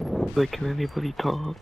Like, can anybody talk?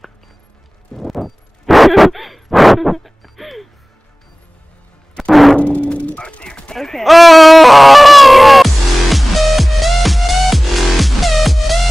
Okay. Oh!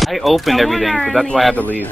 I opened Come everything, so that's why I have to leave.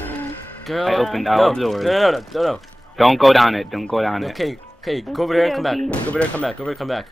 Girl, I opened all no, the doors. No, no, no, no, no. Don't go down it. Don't go down it. Okay, okay, go over there and come back. Go over there and come back. Go over there and come back.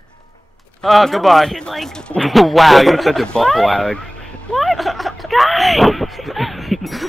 Ah, No, goodbye. should, like, wow, you're such a butthole, Alex. What? Guys!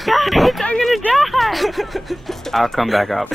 Guys, I'm gonna die! I'll come back up.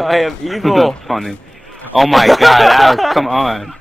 I am evil. That's funny. Oh my god, Alex, come on.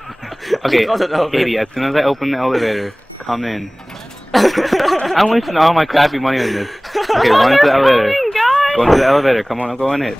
Okay, Close the elevator. Katie, as soon as I open the elevator, come in. I'm wasting all my crappy money on this. Okay, run into the oh, elevator. coming, guys! Go into the elevator. Come on, I'll go in it.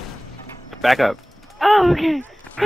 Back up. Oh, okay.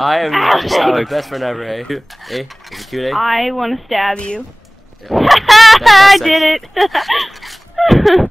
I am Alex. just the best friend ever, eh? Eh? Is it cute, eh? I want to stab you. Yeah. I That- did it.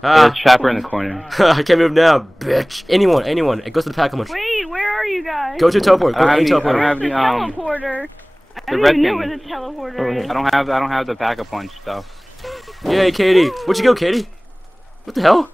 There's Ah, a trapper in the corner. I can't move now, bitch. Anyone, anyone. It goes to the pack lunch. Wait, where are you guys? Go to teleport. I Go don't have to any, I don't teleport. have the any, um, teleporter. I the don't red even know where the teleporter Oh, is. I don't have I don't have the pack a punch stuff. Yay, Katie. Where'd you go, Katie? What the hell?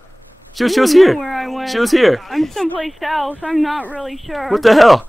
She was, I she was here. Where I went. She was here. I'm someplace else. I'm not really sure. What the hell?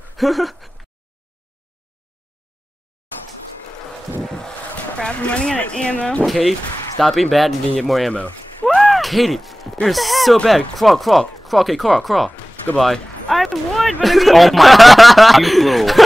crap? I'm running out of ammo. Katie, stop being bad and get more ammo. What? Katie, you're so bad. Crawl, crawl, crawl, Katie, crawl, crawl. Goodbye. I would, but I mean, Oh my you little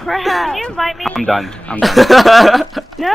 crap. Can you invite me? I'm done. I'm done. No.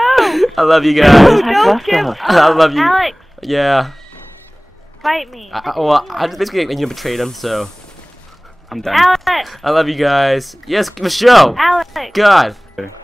I love you No, guys. don't give up. I love you. Alex, Yeah. fight me. I, I, well, I just basically you know, betrayed him, so I'm done. Alex, I love you guys. Yes, Michelle. Alex, God,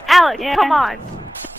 Alex, Yeah. come on.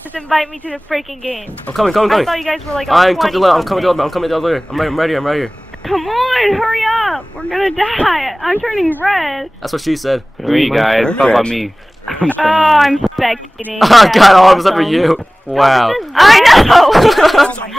Just invite me to the freaking game. Oh, I'm coming, coming, coming. I coming. thought you guys were like I'm coming to 20 the I'm coming to the something. I'm coming to the I'm right, I'm right here. I'm right here. Come on, hurry up. We're gonna die. I'm turning red. That's what she said. Where you guys? Talk about me. I'm Oh, I'm spectating. Oh God, all of us That's up for you. Wow. I know.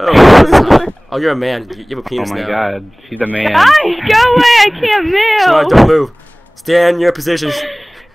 Oh. Oh, oh, you're a man. You you have a penis now. Oh my now. god, she's the man. Guys, go away. I can't move. Come on, don't move. Stay in your positions.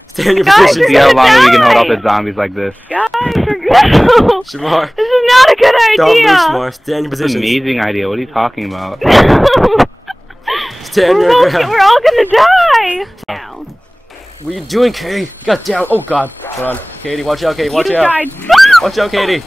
Stay in your Guys, positions. See how long we can hold off die. the zombies like this. Guys, we're no. Shamar, This is not a good idea. don't move, Shamar. Stay in your It's an positions. amazing idea. What are you talking about? Stay in we're, your all, ground. we're all gonna die. Now. What are you doing, Katie? You got down. Oh God. Hold on, Katie. Watch out, Katie. Watch you out. died. Watch out, Katie.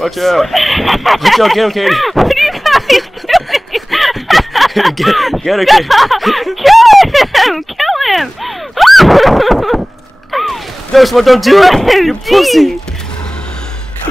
Watch out. Watch out, get him, Katie. what are you guys doing? get, get her, Katie. Kill him! Kill him! No, Shamar, don't do it. You pussy.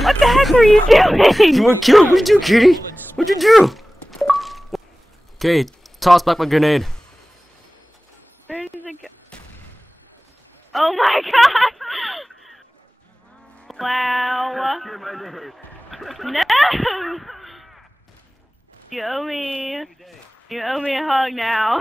What the heck were you doing? You want to kill? What'd you do, Katie? What'd you do? Okay, toss back my grenade. Where does it go? Oh my god! Wow. No! You owe me. You owe me a hug now.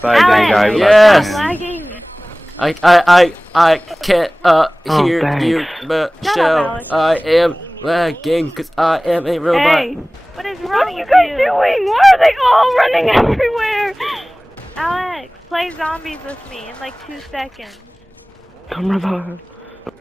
Sorry, Danny guy. Yes. I'm lagging. I I I I can't uh Oh, hear thanks. you, Michelle. Alex. I am lagging because I am a robot. hey, What is what wrong are you guys you? doing? Why are they all running everywhere? Alex, play zombies with me in like two seconds. Come revive.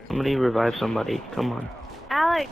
Somebody revive somebody. Come on. Alex,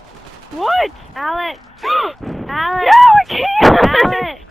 What? Alex, Alex. no, I can't. Alex,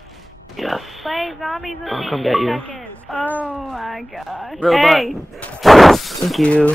Yes. play zombies with I'll me come in get two you. seconds. Oh my gosh. Robot. Hey, Thank you.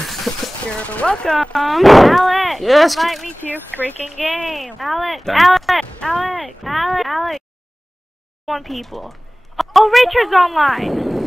you're welcome. Alex, Yes. invite me to your freaking game. Alex, Done. Alex, Alex, Alex, Alex. One people. Oh, Richard's online.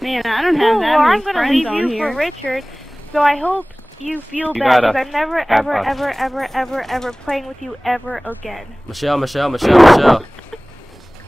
Man, I don't have Cool, that well, many I'm gonna friends leave on you here. for Richard, so I hope you feel You bad because I'm never, ever, us. ever, ever, ever, ever playing with you ever again. Michelle, Michelle, Michelle, Michelle.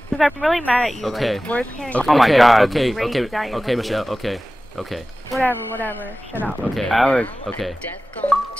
Because I'm really mad at you. Okay. Like, words can't Okay, Oh my God. Okay, Raise okay, okay, with you. Michelle. Okay, okay, Whatever, whatever. Shut up. okay, Alex, okay,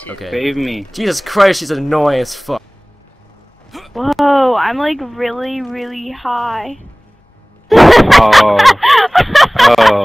okay. save me. Jesus Christ, she's annoying as fuck. Whoa, I'm like really, really high. Oh. Oh.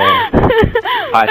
Hot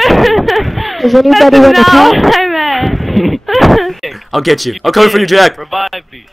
Is anybody That's wanna not I meant. I'll get you. I'm coming for you, Jack. Revive me.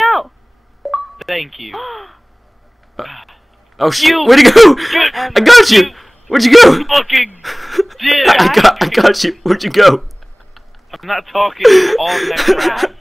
No. Thank you. Oh shit! Where'd you go? I got you. Where'd you go? fucking dick. I got, I got you. Where'd you go? I'm not talking to you all next round.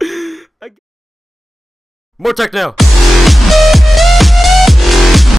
More tech now.